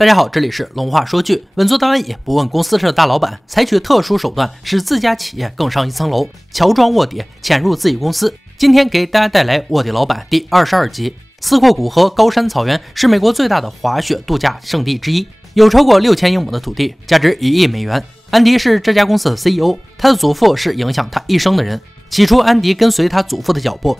大家好，这里是龙话说剧，稳坐大碗椅，不问公司事的大老板，采取特殊手段使自家企业更上一层楼，乔装卧底潜入自己公司。今天给大家带来《卧底老板》第二十二集。斯阔谷和高山草原是美国最大的滑雪度假胜地之一，有超过六千英亩的土地，价值一亿美元。安迪是这家公司的 CEO，他的祖父是影响他一生的人。起初，安迪跟随他祖父的脚步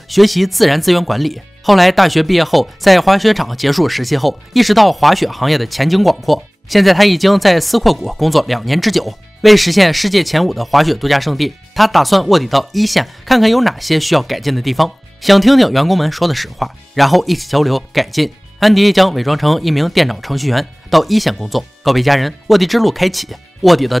学习自然资源管理。后来大学毕业后，在滑雪场结束实习后，意识到滑雪行业的前景广阔。现在他已经在斯阔谷工作两年之久，为实现世界前五的滑雪度假胜地，他打算卧底到一线，看看有哪些需要改进的地方，想听听员工们说的实话，然后一起交流改进。安迪将伪装成一名电脑程序员到一线工作，告别家人，卧底之路开启。卧底的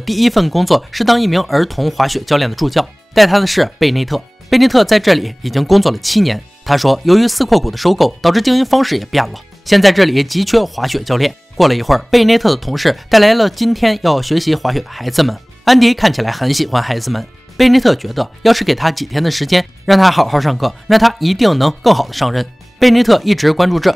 第一份工作是当一名儿童滑雪教练的助教，带他的是贝内特。贝内特在这里已经工作了七年。他说：“由于斯阔谷的收购，导致经营方式也变了。现在这里急缺滑雪教练。”过了一会儿，贝内特的同事带来了今天要学习滑雪的孩子们。安迪看起来很喜欢孩子们。贝内特觉得，要是给他几天的时间，让他好好上课，那他一定能更好的上任。贝内特一直关注这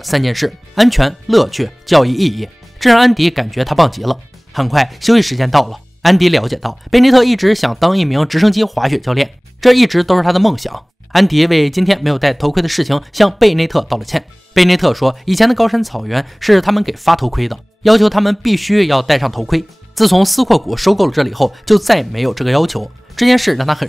三件事：安全、乐趣、教育意义，这让安迪感觉他棒极了。很快，休息时间到了。安迪了解到，贝内特一直想当一名直升机滑雪教练，这一直都是他的梦想。安迪为今天没有戴头盔的事情向贝内特道了歉。贝内特说，以前的高山草原是他们给发头盔的，要求他们必须要戴上头盔。自从斯阔谷收购了这里后，就再也没有这个要求。这件事让他很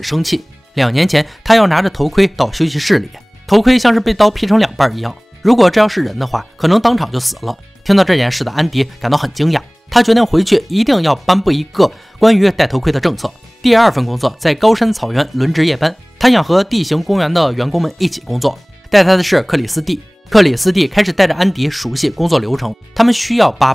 生气。两年前，他要拿着头盔到休息室里，头盔像是被刀劈成两半一样。如果这要是人的话，可能当场就死了。听到这件事的安迪感到很惊讶，他决定回去一定要颁布一个关于戴头盔的政策。第二份工作在高山草原轮值夜班。他想和地形公园的员工们一起工作，带他的是克里斯蒂。克里斯蒂开始带着安迪熟悉工作流程。他们需要把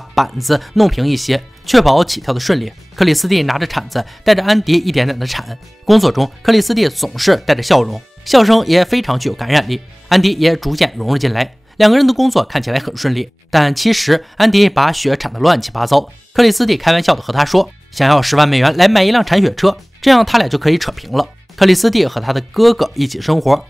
板子弄平一些，确保起跳的顺利。克里斯蒂拿着铲子，带着安迪一点点的铲。工作中，克里斯蒂总是带着笑容，笑声也非常具有感染力。安迪也逐渐融入进来，两个人的工作看起来很顺利。但其实，安迪把雪铲得乱七八糟。克里斯蒂开玩笑的和他说：“想要十万美元来买一辆铲雪车，这样他俩就可以扯平了。”克里斯蒂和他的哥哥一起生活，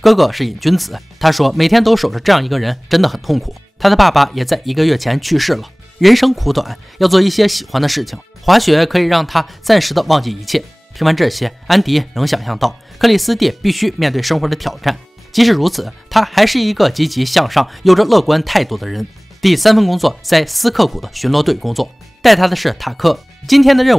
哥哥是瘾君子。他说，每天都守着这样一个人真的很痛苦。他的爸爸也在一个月前去世了。人生苦短，要做一些喜欢的事情。滑雪可以让他暂时的忘记一切。听完这些，安迪能想象到克里斯蒂必须面对生活的挑战。即使如此，他还是一个积极向上、有着乐观态度的人。第三份工作在斯克谷的巡逻队工作，带他的是塔克。今天的任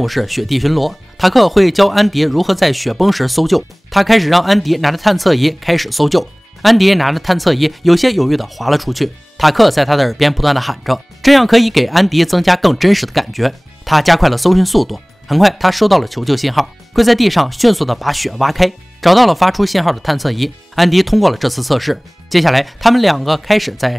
务是雪地巡逻。塔克会教安迪如何在雪崩时搜救。他开始让安迪拿着探测仪开始搜救。安迪拿着探测仪，有些犹豫地滑了出去。塔克在他的耳边不断地喊着，这样可以给安迪增加更真实的感觉。他加快了搜寻速度。很快，他收到了求救信号，跪在地上，迅速地把雪挖开，找到了发出信号的探测仪。安迪通过了这次测试。接下来，他们两个开始在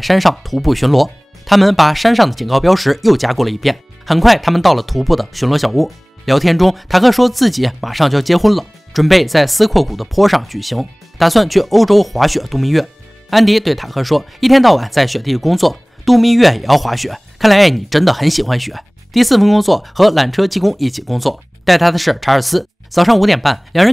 山上徒步巡逻。他们把山上的警告标识又加固了一遍。很快，他们到了徒步的巡逻小屋。聊天中，塔克说自己马上就要结婚了，准备在斯阔谷的坡上举行，打算去欧洲滑雪度蜜月。安迪对塔克说：“一天到晚在雪地里工作，度蜜月也要滑雪，看来你真的很喜欢雪。”第四份工作和缆车技工一起工作，带他的是查尔斯。早上五点半，两人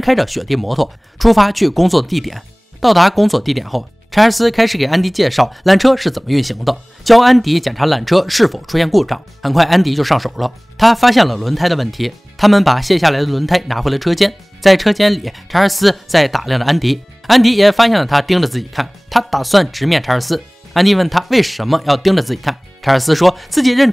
开着雪地摩托出发去工作地点。到达工作地点后，查尔斯开始给安迪介绍缆车是怎么运行的。教安迪检查缆车是否出现故障，很快安迪就上手了。他发现了轮胎的问题，他们把卸下来的轮胎拿回了车间。在车间里，查尔斯在打量着安迪，安迪也发现了他盯着自己看。他打算直面查尔斯。安迪问他为什么要盯着自己看，查尔斯说自己认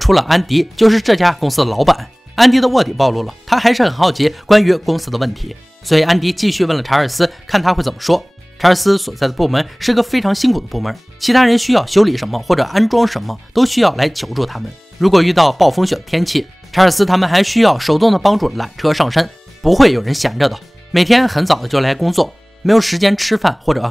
出了安迪就是这家公司的老板。安迪的卧底暴露了，他还是很好奇关于公司的问题，所以安迪继续问了查尔斯，看他会怎么说。查尔斯所在的部门是个非常辛苦的部门，其他人需要修理什么或者安装什么，都需要来求助他们。如果遇到暴风雪的天气，查尔斯他们还需要手动的帮助缆车上山，不会有人闲着的。每天很早的就来工作，没有时间吃饭或者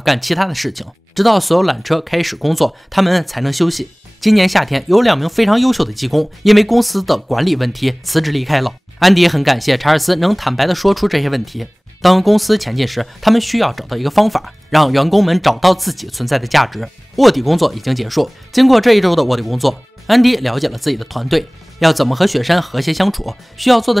干其他的事情，直到所有缆车开始工作，他们才能休息。今年夏天，有两名非常优秀的技工因为公司的管理问题辞职离开了。安迪很感谢查尔斯能坦白的说出这些问题。当公司前进时，他们需要找到一个方法，让员工们找到自己存在的价值。卧底工作已经结束。经过这一周的卧底工作，安迪了解了自己的团队要怎么和雪山和谐相处，需要做的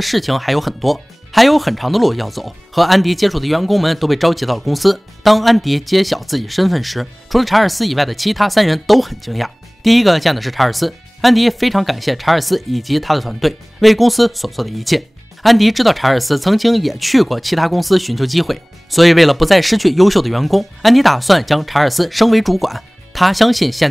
事情还有很多，还有很长的路要走。和安迪接触的员工们都被召集到了公司。当安迪揭晓自己身份时，除了查尔斯以外的其他三人都很惊讶。第一个见的是查尔斯，安迪非常感谢查尔斯以及他的团队为公司所做的一切。安迪知道查尔斯曾经也去过其他公司寻求机会，所以为了不再失去优秀的员工，安迪打算将查尔斯升为主管。他相信现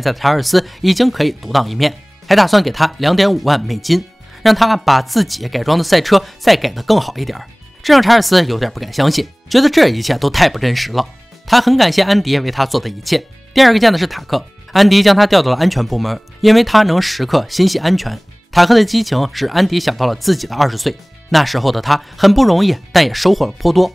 在的查尔斯已经可以独当一面，还打算给他两点五万美金，让他把自己改装的赛车再改得更好一点。这让查尔斯有点不敢相信，觉得这一切都太不真实了。他很感谢安迪为他做的一切。第二个见的是塔克，安迪将他调到了安全部门，因为他能时刻心系安全。塔克的激情使安迪想到了自己的二十岁，那时候的他很不容易，但也收获了颇多。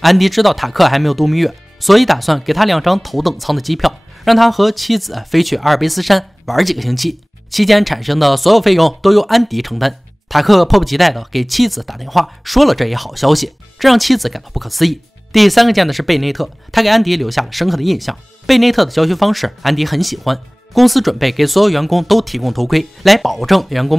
安迪知道塔克还没有度蜜月，所以打算给他两张头等舱的机票，让他和妻子飞去阿尔卑斯山玩几个星期，期间产生的所有费用都由安迪承担。塔克迫不及待地给妻子打电话，说了这一好消息，这让妻子感到不可思议。第三个见的是贝内特，他给安迪留下了深刻的印象。贝内特的教学方式，安迪很喜欢。公司准备给所有员工都提供头盔，来保证员工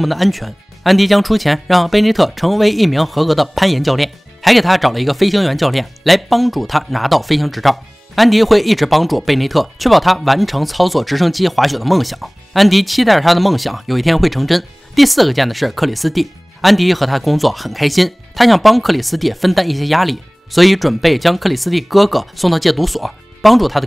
们的安全。安迪将出钱让贝内特成为一名合格的攀岩教练，还给他找了一个飞行员教练来帮助他拿到飞行执照。安迪会一直帮助贝内特，确保他完成操作直升机滑雪的梦想。安迪期待着他的梦想有一天会成真。第四个见的是克里斯蒂，安迪和他工作很开心，他想帮克里斯蒂分担一些压力，所以准备将克里斯蒂哥哥送到戒毒所，帮助他的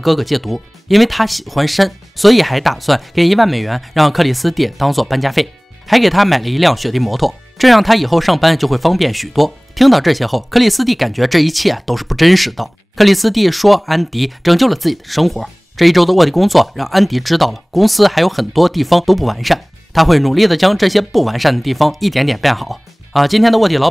哥哥戒毒。因为他喜欢山，所以还打算给一万美元让克里斯蒂当做搬家费，还给他买了一辆雪地摩托，这样他以后上班就会方便许多。听到这些后，克里斯蒂感觉这一切都是不真实的。克里斯蒂说，安迪拯救了自己的生活。这一周的卧底工作让安迪知道了公司还有很多地方都不完善。他会努力的将这些不完善的地方一点点变好啊！今天的卧底老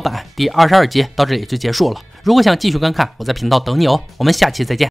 板第二十二集到这里就结束了。如果想继续观看，我在频道等你哦。我们下期再见。